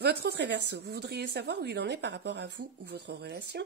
Votre autre est verso. Vous voudriez savoir où il en est par rapport à vous ou votre relation.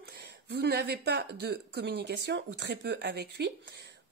Vous n'avez pas de communication ou très peu avec lui.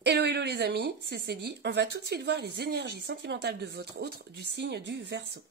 Hello, hello les amis, c'est Célie. On va tout de suite voir les énergies sentimentales de votre autre du signe du verso.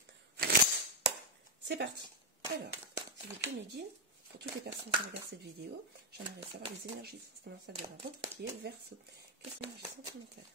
C'est parti. Alors, s'il vous plaît, mes guides, pour toutes les personnes qui regardent cette vidéo, j'aimerais savoir les énergies sentimentales de votre autre qui est verso. Quelles sont les énergies sentimentales?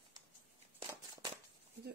De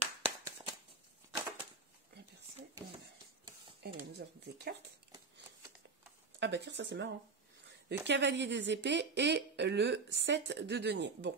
eh bien, nous avons des cartes. Ah bah tiens, ça c'est marrant. Le cavalier des épées et le 7 de denier. Bon,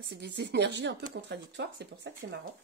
c'est des énergies un peu contradictoires, c'est pour ça que c'est marrant.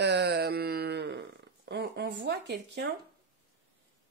Euh, on, voit quelqu'un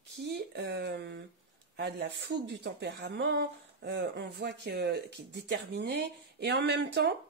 qui euh, a de la fougue, du tempérament, euh, on voit qu'il est déterminé, et en même temps,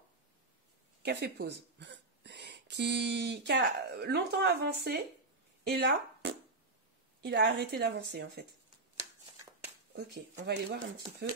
qui a fait pause, qui, qui a longtemps avancé, et là, il a arrêté d'avancer en fait. Ok, on va aller voir un petit peu.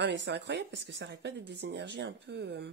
Ah mais c'est incroyable parce que ça n'arrête pas d'être des énergies un peu euh,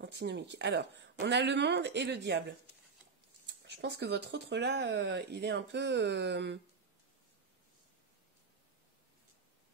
antinomiques. Alors, on a le monde et le diable. Je pense que votre autre là, euh, il est un peu euh,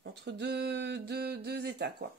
entre deux, deux, états quoi.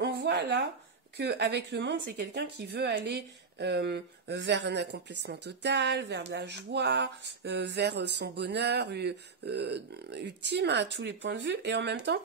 On voit là qu'avec le monde, c'est quelqu'un qui veut aller euh, vers un accomplissement total, vers de la joie, euh, vers son bonheur euh, ultime à tous les points de vue. Et en même temps,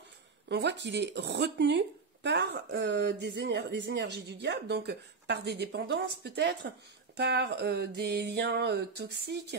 on voit qu'il est retenu par des, énergies du diable, donc par des dépendances peut-être, par des liens toxiques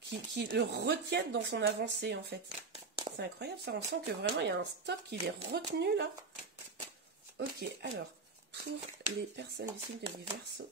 qui, le retiennent dans son avancée en fait. C'est incroyable, ça. On sent que vraiment, il y a un stop qui est retenu, là. Ok, alors, pour les personnes du signe du verso,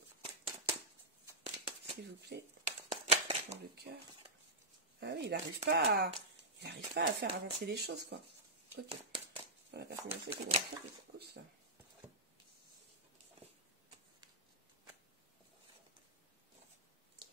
s'il vous plaît, dans le cœur. Ah oui, il n'arrive pas à... Il n'arrive pas à faire avancer les choses, quoi. Ok. La personne du.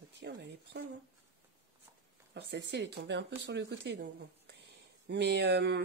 Ok, on va les prendre. Hein. Alors celle-ci, elle est tombée un peu sur le côté, donc bon. Mais euh,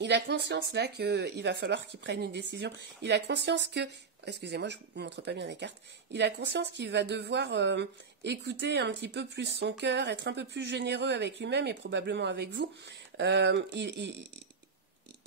il a conscience là qu'il va falloir qu'il prenne une décision. Il a conscience que, excusez-moi, je ne vous montre pas bien les cartes. Il a conscience qu'il va devoir euh, écouter un petit peu plus son cœur, être un peu plus généreux avec lui-même et probablement avec vous. Euh, il,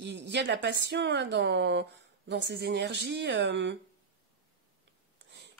y a de la passion hein, dans, dans ces énergies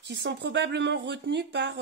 qui sont probablement retenues par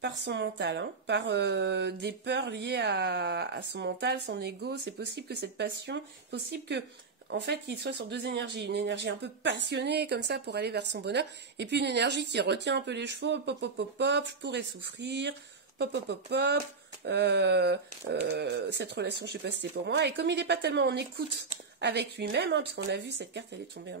par son mental, hein, par euh, des peurs liées à, son mental, son ego. C'est possible que cette passion, possible que en fait, il soit sur deux énergies. Une énergie un peu passionnée, comme ça, pour aller vers son bonheur. Et puis une énergie qui retient un peu les chevaux. Pop, pop, pop, pop, je pourrais souffrir. Pop, pop, pop, pop. Euh, euh, cette relation, je sais pas si c'est pour moi. Et comme il n'est pas tellement en écoute avec lui-même, hein, puisqu'on a vu, cette carte, elle est tombée un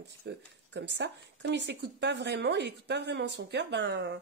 petit peu comme ça. Comme il s'écoute pas vraiment, il n'écoute pas vraiment son cœur, ben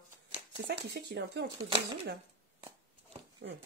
c'est ça qui fait qu'il est un peu entre deux eaux là. Hmm.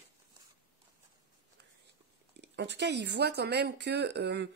En tout cas, il voit quand même que, euh,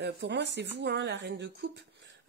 euh, pour moi, c'est vous, hein, la reine de coupe.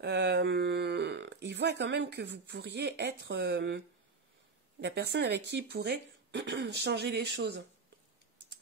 Euh, il voit quand même que vous pourriez être la personne avec qui il pourrait changer les choses.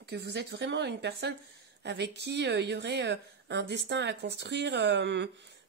Que vous êtes vraiment une personne avec qui il y aurait un destin à construire,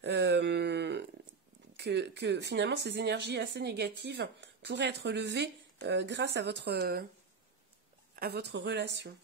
que, finalement ces énergies assez négatives pourraient être levées euh, grâce à votre, à votre relation.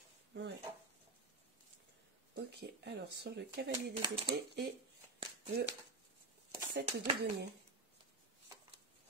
Ok, alors sur le cavalier des épées et le 7 de denier.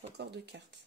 Encore deux cartes.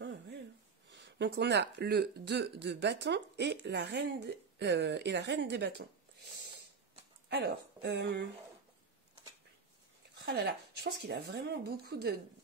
Ah. Hein. Donc on a le 2 de bâton et la reine, euh, et la reine des bâtons. Alors, euh, ah là là, je pense qu'il a vraiment beaucoup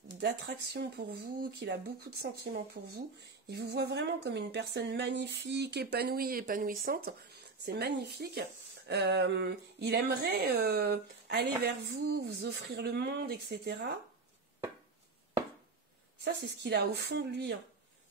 d'attraction pour vous, qu'il a beaucoup de sentiments pour vous. Il vous voit vraiment comme une personne magnifique, épanouie, épanouissante. C'est magnifique. Euh, il aimerait euh, aller vers vous, vous offrir le monde, etc. Ça, c'est ce qu'il a au fond de lui. Hein.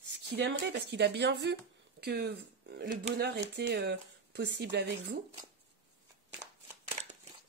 Ce qu'il aimerait, parce qu'il a bien vu que le bonheur était possible avec vous.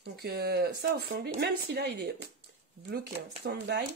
Donc euh, ça, au fond lui, même si là, il est bloqué, en stand-by,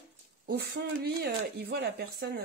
au fond, lui, euh, il voit la personne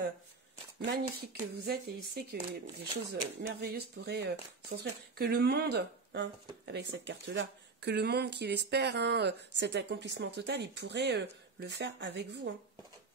magnifique que vous êtes et il sait que des choses merveilleuses pourraient euh, se construire. Que le monde, hein, avec cette carte-là, que le monde qu'il espère, hein, euh, cet accomplissement total, il pourrait euh, le faire avec vous. Hein.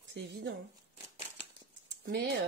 C'est évident. Hein. Mais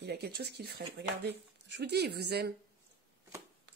il a quelque chose qui le freine. Regardez, je vous dis, il vous aime.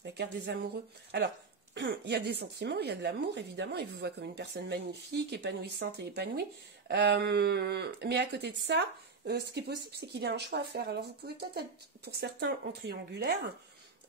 La carte des amoureux. Alors, il y a des sentiments, il y a de l'amour, évidemment. Il vous voit comme une personne magnifique, épanouissante et épanouie. mais à côté de ça, euh, ce qui est possible, c'est qu'il ait un choix à faire. Alors, vous pouvez peut-être être, pour certains, en triangulaire,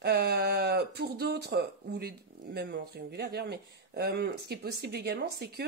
euh, pour d'autres, ou les, même en triangulaire d'ailleurs, mais euh, ce qui est possible également, c'est que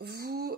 vous,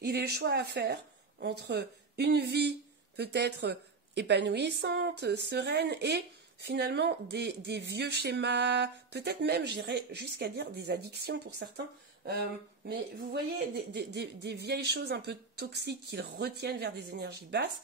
il ait le choix à faire entre une vie peut-être épanouissante, sereine, et finalement des, vieux schémas, peut-être même, j'irais jusqu'à dire des addictions pour certains, euh, mais vous voyez des, vieilles choses un peu toxiques qu'ils retiennent vers des énergies basses,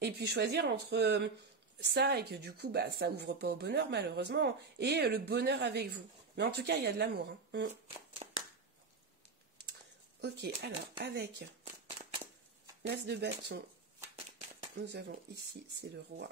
et puis choisir entre euh, ça et que du coup bah, ça ouvre pas au bonheur malheureusement, et euh, le bonheur avec vous. Mais en tout cas, il y a de l'amour. Hein. Mm. Ok, alors avec l'as de bâton, nous avons ici, c'est le roi,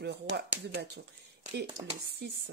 le roi de bâton et le 6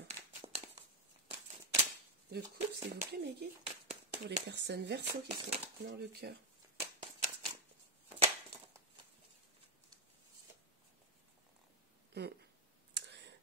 de coupe, s'il vous plaît, Maggie, pour les personnes verso qui sont dans le cœur. Hmm.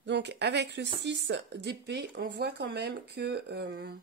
Donc, avec le 6 d'épée, on voit quand même que euh,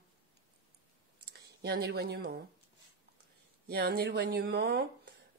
il y a un éloignement. Hein. Il y a un éloignement.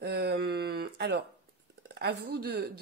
Euh, alors, à vous de,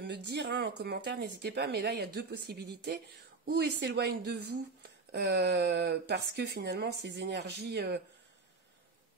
me dire hein, en commentaire, n'hésitez pas, mais là, il y a deux possibilités. Ou il s'éloigne de vous euh, parce que finalement ces énergies euh,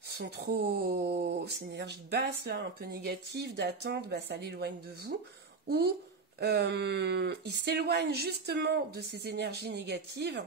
sont trop, ces énergies basses là, un peu négatives, d'attente, bah, ça l'éloigne de vous, ou euh, il s'éloigne justement de ces énergies négatives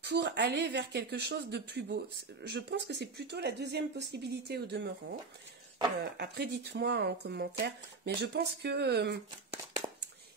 pour aller vers quelque chose de plus beau. Je pense que c'est plutôt la deuxième possibilité au demeurant. Après, dites-moi en commentaire, mais je pense que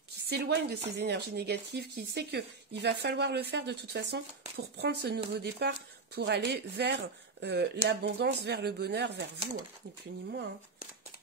qui s'éloigne de ces énergies négatives, qui sait qu'il va falloir le faire de toute façon pour prendre ce nouveau départ, pour aller vers euh, l'abondance, vers le bonheur, vers vous, hein. ni plus ni moins. Hein.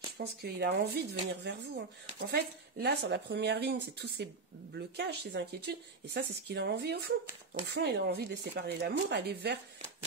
Je pense qu'il a envie de venir vers vous. Hein. En fait, là, sur la première ligne, c'est tous ces blocages, ces inquiétudes, et ça, c'est ce qu'il a envie au fond. Au fond, il a envie de laisser parler l'amour, aller vers,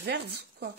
vers vous, quoi.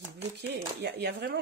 Il est bloqué. Il y a, vraiment...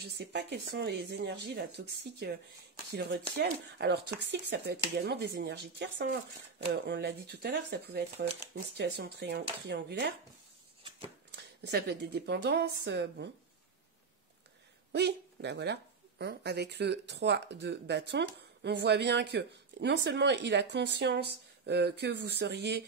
Je ne sais pas quelles sont les énergies toxiques euh, qu'ils retiennent. Alors toxique, ça peut être également des énergies tierces. Hein. Euh, on l'a dit tout à l'heure, ça pouvait être euh, une situation triangulaire. Ça peut être des dépendances. Euh, bon. Oui, ben voilà. Hein. avec le 3 de bâton, on voit bien que non seulement il a conscience que vous seriez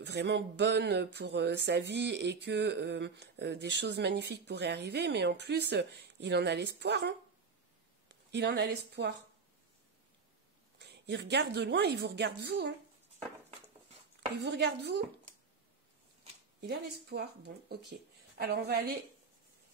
vraiment bonne pour sa vie et que des choses magnifiques pourraient arriver, mais en plus, il en a l'espoir. Hein il en a l'espoir. Il regarde de loin, il vous regarde vous. Hein. Il vous regarde vous. Il a l'espoir. Bon, ok. Alors, on va aller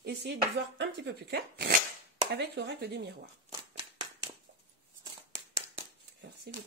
essayer de voir un petit peu plus clair avec l'oracle des miroirs. Alors, s'il mes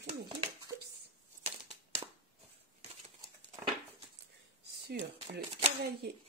Sur le cavalier.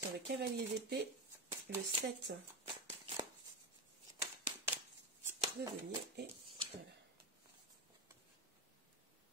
Sur le cavalier d'épée, le 7 de denier et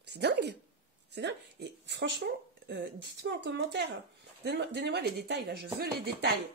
C'est dingue C'est dingue Et franchement, euh, dites-moi en commentaire. Donnez-moi les détails, là, je veux les détails.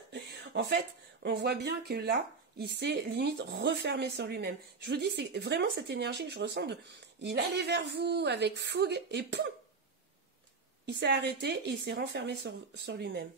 en fait, on voit bien que là, il s'est limite refermé sur lui-même. Je vous dis, c'est vraiment cette énergie que je ressens de... Il allait vers vous avec fougue et poum Il s'est arrêté et il s'est renfermé sur, lui-même.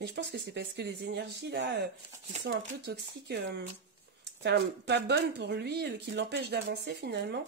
Mais je pense que c'est parce que les énergies là, euh, qui sont un peu toxiques, euh, enfin pas bonnes pour lui, euh, qui l'empêchent d'avancer finalement,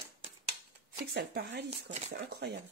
fait que ça le paralyse quoi. C'est incroyable.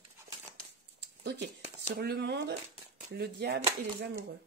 Ok, sur le monde, le diable et les amoureux.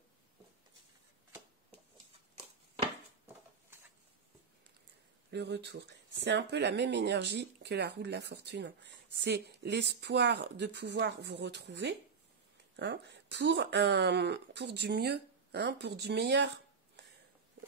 Le retour. C'est un peu la même énergie que la roue de la fortune. C'est l'espoir de pouvoir vous retrouver, hein, pour, du mieux, hein, pour du meilleur.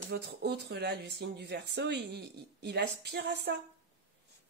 Votre autre, là, du signe du verso, il, aspire à ça.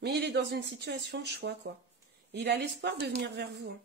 Mais il est dans une situation de choix, quoi. il a l'espoir de venir vers vous. Hein.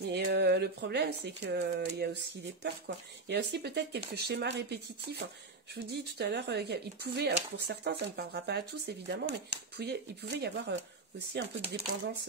Mais euh, le problème, c'est qu'il y a aussi des peurs, quoi. Il y a aussi peut-être quelques schémas répétitifs. Je vous dis tout à l'heure, il pouvait, alors pour certains, ça ne parlera pas à tous, évidemment, mais il pouvait, y avoir aussi un peu de dépendance,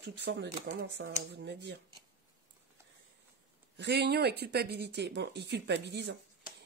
toute forme de dépendance, hein, à vous de me dire. Réunion et culpabilité. Bon, il culpabilise. Hein.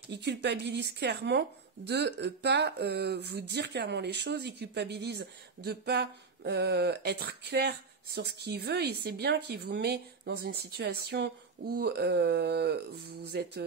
Il culpabilise clairement de ne pas euh, vous dire clairement les choses. Il culpabilise de ne pas euh, être clair sur ce qu'il veut. Il sait bien qu'il vous met dans une situation où euh, vous êtes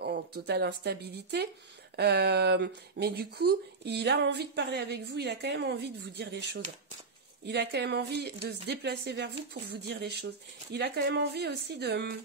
en totale instabilité. mais du coup, il a envie de parler avec vous. Il a quand même envie de vous dire les choses. Il a quand même envie de se déplacer vers vous pour vous dire les choses. Il a quand même envie aussi de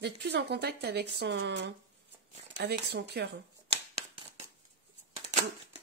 d'être plus en contact avec son avec son cœur.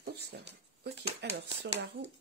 Oups là. Ok, alors sur la roue,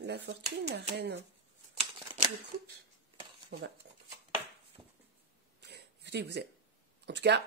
la fortune, la reine je coupe. Bon bah. Vous êtes. En tout cas,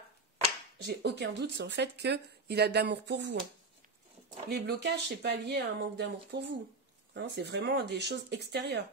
j'ai aucun doute sur le fait qu'il a de l'amour pour vous. Hein. Les blocages, c'est pas lié à un manque d'amour pour vous. Hein. c'est vraiment des choses extérieures.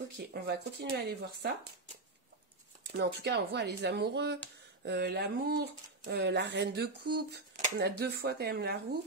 Ok, on va continuer à aller voir ça. Mais en tout cas, on voit les amoureux, euh, l'amour, euh, la reine de coupe. On a deux fois quand même la roue.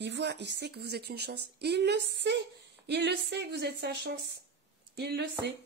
Il voit, il sait que vous êtes une chance. Il le sait. Il le sait que vous êtes sa chance. Il le sait.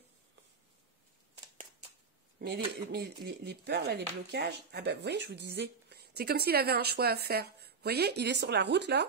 Mais les, peurs, là, les blocages, ah ben, vous voyez, je vous disais, c'est comme s'il avait un choix à faire. Vous voyez, il est sur la route, là,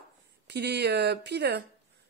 puis il est euh, pile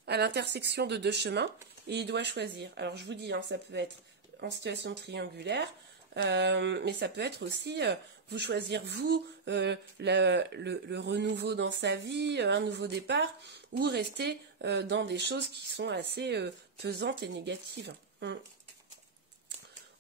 à l'intersection de deux chemins, et il doit choisir. Alors, je vous dis, hein, ça peut être en situation triangulaire, euh, mais ça peut être aussi euh, vous choisir vous le, renouveau dans sa vie, un nouveau départ, ou rester dans des choses qui sont assez pesantes et négatives. Hum.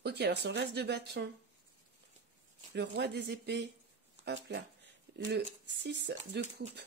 Ok, alors sur l'as de bâton, le roi des épées, hop là, le 6 de coupe,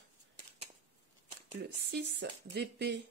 le 6 d'épée,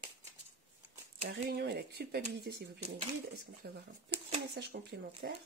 la réunion et la culpabilité, s'il vous plaît, mes guides. Est-ce qu'on peut avoir un petit message complémentaire?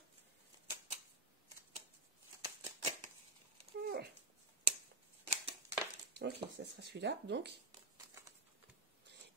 Ok, ça sera celui-là. Donc,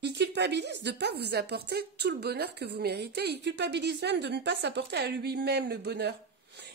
il culpabilise de ne pas vous apporter tout le bonheur que vous méritez. Il culpabilise même de ne pas s'apporter à lui-même le bonheur.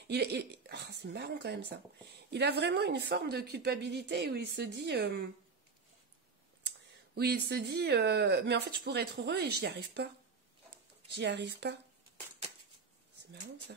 Il, ah, c'est marrant quand même ça. Il a vraiment une forme de culpabilité où il se dit, euh, où il se dit, euh, mais en fait je pourrais être heureux et j'y arrive pas. J'y arrive pas. C'est marrant ça.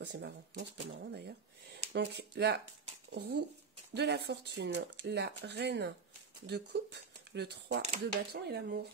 Oh, c'est marrant. Non, c'est pas marrant d'ailleurs. Donc la roue de la fortune, la reine de coupe, le 3 de bâton et l'amour.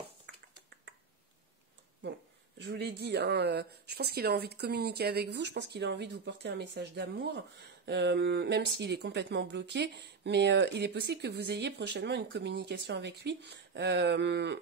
Bon, je vous l'ai dit, hein, euh, je pense qu'il a envie de communiquer avec vous, je pense qu'il a envie de vous porter un message d'amour, euh, même s'il est complètement bloqué, mais euh, il est possible que vous ayez prochainement une communication avec lui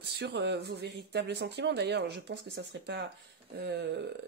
sur vos véritables sentiments. D'ailleurs, je pense que ça ne serait pas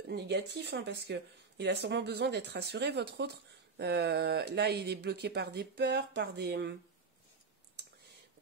négatif, hein, parce qu'il a sûrement besoin d'être rassuré, votre autre, là, il est bloqué par des peurs, par des,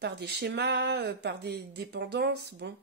par des schémas, euh, par des dépendances. Bon,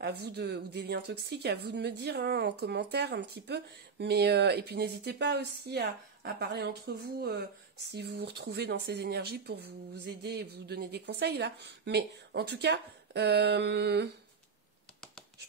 à vous de, ou des liens toxiques, à vous de me dire hein, en commentaire un petit peu. Mais euh, et puis n'hésitez pas aussi à, parler entre vous si vous vous retrouvez dans ces énergies pour vous aider et vous donner des conseils là. Mais en tout cas, je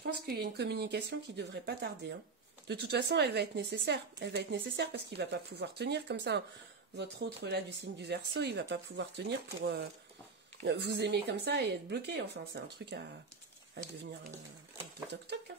pense qu'il y a une communication qui devrait pas tarder. Hein. De toute façon, elle va être nécessaire. Elle va être nécessaire parce qu'il ne va pas pouvoir tenir comme ça. Votre autre là du signe du verso, il ne va pas pouvoir tenir pour euh, vous aimer comme ça et être bloqué. Enfin, c'est un truc à, devenir euh, un peu toc toc. Hein.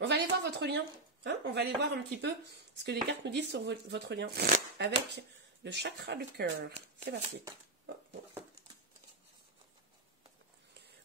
On va aller voir votre lien. Hein. On va aller voir un petit peu ce que les cartes nous disent sur votre lien avec le chakra du cœur. C'est parti.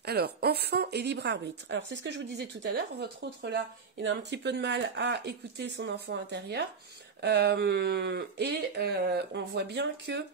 Alors, enfant et libre arbitre. Alors, c'est ce que je vous disais tout à l'heure. Votre autre là, il a un petit peu de mal à écouter son enfant intérieur. Euh, et euh, on voit bien que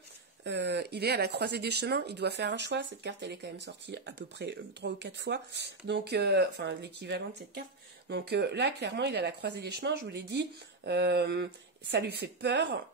euh, il est à la croisée des chemins. Il doit faire un choix. Cette carte, elle est quand même sortie à peu près trois ou quatre fois. Donc, enfin, l'équivalent de cette carte. Donc là, clairement, il est à la croisée des chemins. Je vous l'ai dit ça lui fait peur.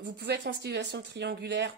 Vous pouvez être en situation triangulaire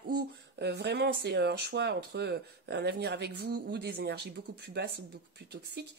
euh, vraiment c'est un choix entre un avenir avec vous ou des énergies beaucoup plus basses ou beaucoup plus toxiques.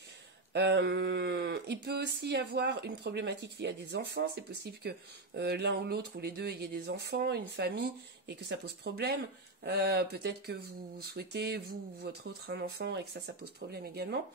Euh, il peut aussi y avoir une problématique liée à des enfants. C'est possible que euh, l'un ou l'autre ou les deux ayez des enfants, une famille, et que ça pose problème. Euh, peut-être que vous souhaitez, vous ou votre autre, un enfant et que ça, ça pose problème également.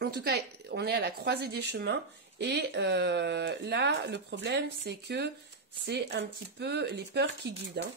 En tout cas, on est à la croisée des chemins. Et là, le problème, c'est que c'est un petit peu les peurs qui guident. Hein.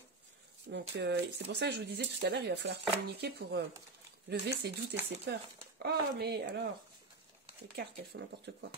Donc, c'est pour ça que je vous disais tout à l'heure, il va falloir communiquer pour lever ses doutes et ses peurs. Oh, mais alors les cartes, elles font n'importe quoi.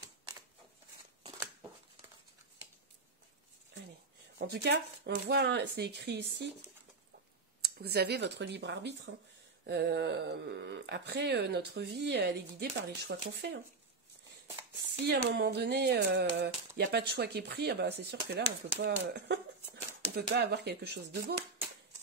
Allez. En tout cas, on voit, hein, c'est écrit ici, vous avez votre libre arbitre. Hein. Euh, après, euh, notre vie, elle est guidée par les choix qu'on fait. Hein. Si à un moment donné, il euh, n'y a pas de choix qui est pris, ah bah, c'est sûr que là, on peut pas, peut pas avoir quelque chose de beau.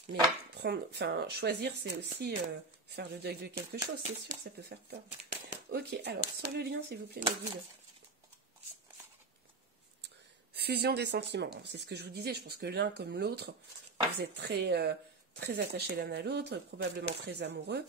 Mais prendre, enfin, choisir, c'est aussi faire le deuil de quelque chose, c'est sûr, ça peut faire peur. Ok, alors sur le lien, s'il vous plaît, mes. Fusion des sentiments. C'est ce que je vous disais. Je pense que l'un comme l'autre, vous êtes très, euh, attachés l'un à l'autre, probablement très amoureux.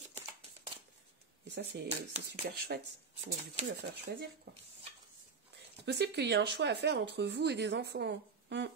Et ça, c'est super chouette. Donc, du coup, il va falloir choisir. quoi. C'est possible qu'il y ait un choix à faire entre vous et des enfants. Hmm.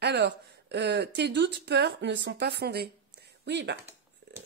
Alors, euh, tes doutes, peurs ne sont pas fondés. Oui, bah,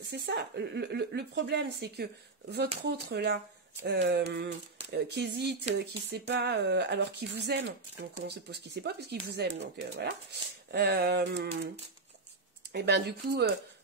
c'est ça. le problème, c'est que votre autre, là, euh, euh, qui hésite, euh, qui ne sait pas, alors qu'il vous aime. Donc on suppose qu'il ne sait pas puisqu'il vous aime. Donc voilà. et ben du coup,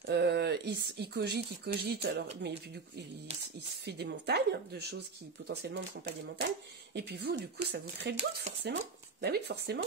il, cogite, il cogite. Alors, mais puis du coup, il, se fait des montagnes de choses qui potentiellement ne sont pas des montagnes. Et puis vous, du coup, ça vous crée le doute forcément. Bah oui, forcément.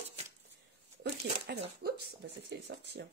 Ok. Alors, oups, bah ça est sorti. Hein.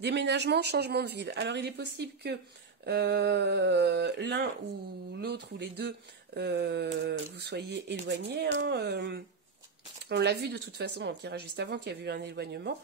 Déménagement, changement de ville. Alors, il est possible que euh, l'un ou l'autre ou les deux, euh, vous soyez éloignés. Hein, euh, on l'a vu de toute façon dans le juste avant qu'il y avait eu un éloignement.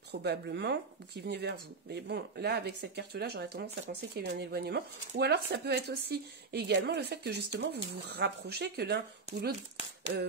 probablement, ou qui venait vers vous. Mais bon, là, avec cette carte-là, j'aurais tendance à penser qu'il y a eu un éloignement. Ou alors, ça peut être aussi également le fait que justement, vous vous rapprochez, que l'un ou l'autre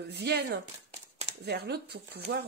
vienne vers l'autre pour pouvoir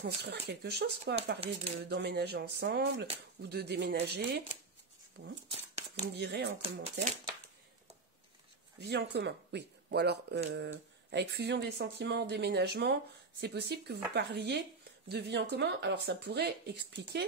construire quelque chose, quoi. Parler d'emménager ensemble ou de déménager. Bon, vous me direz en commentaire. Vie en commun, oui. Bon alors, euh, avec fusion des sentiments, déménagement, c'est possible que vous parliez de vie en commun. Alors ça pourrait expliquer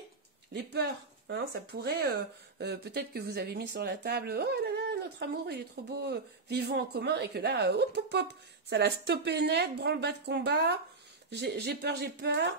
les peurs. Hein. ça pourrait, euh, euh, peut-être que vous avez mis sur la table, oh là là, notre amour il est trop beau, vivons en commun, et que là, hop hop hop, ça l'a stoppé net, branle-bas de combat, j'ai peur, j'ai peur.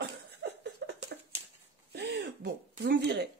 bon, vous me direz.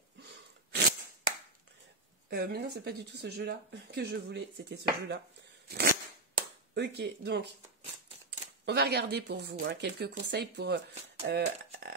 Euh, mais non, c'est pas du tout ce jeu-là que je voulais. C'était ce jeu-là. Ok, donc, on va regarder pour vous hein, quelques conseils pour euh,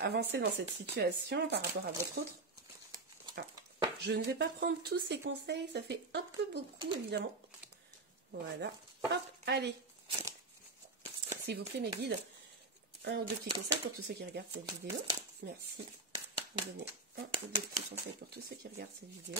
avancer dans cette situation par rapport à votre autre. Ah, je ne vais pas prendre tous ces conseils, ça fait un peu beaucoup évidemment. Voilà, hop, allez. S'il vous plaît mes guides, un ou deux petits conseils pour tous ceux qui regardent cette vidéo. Merci de donner un ou deux petits conseils pour tous ceux qui regardent cette vidéo.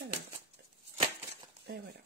Alors, et voilà.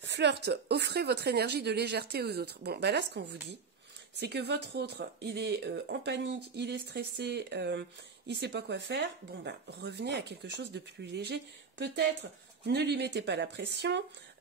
Flirt, offrez votre énergie de légèreté aux autres. Bon, bah là, ce qu'on vous dit, c'est que votre autre, il est euh, en panique, il est stressé, euh, il ne sait pas quoi faire. Bon, bah, revenez à quelque chose de plus léger. Peut-être ne lui mettez pas la pression.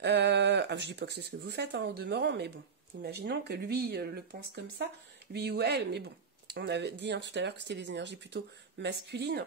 Euh, ah, je dis pas que c'est ce que vous faites en hein, demeurant, mais bon, imaginons que lui euh, le pense comme ça, lui ou elle, mais bon, on avait dit hein, tout à l'heure que c'était des énergies plutôt masculines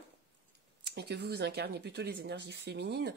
et que vous, vous incarniez plutôt les énergies féminines.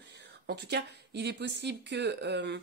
En tout cas, il est possible que euh,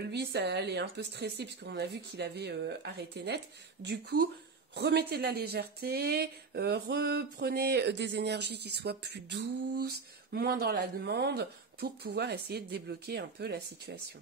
lui, ça allait un peu stresser puisqu'on a vu qu'il avait arrêté net. Du coup, remettez de la légèreté, reprenez des énergies qui soient plus douces, moins dans la demande, pour pouvoir essayer de débloquer un peu la situation.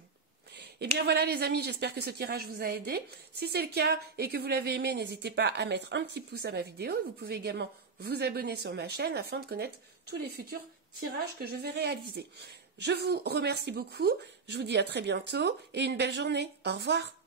Et eh bien voilà les amis, j'espère que ce tirage vous a aidé. Si c'est le cas et que vous l'avez aimé, n'hésitez pas à mettre un petit pouce à ma vidéo. Vous pouvez également vous abonner sur ma chaîne afin de connaître tous les futurs tirages que je vais réaliser. Je vous remercie beaucoup, je vous dis à très bientôt et une belle journée. Au revoir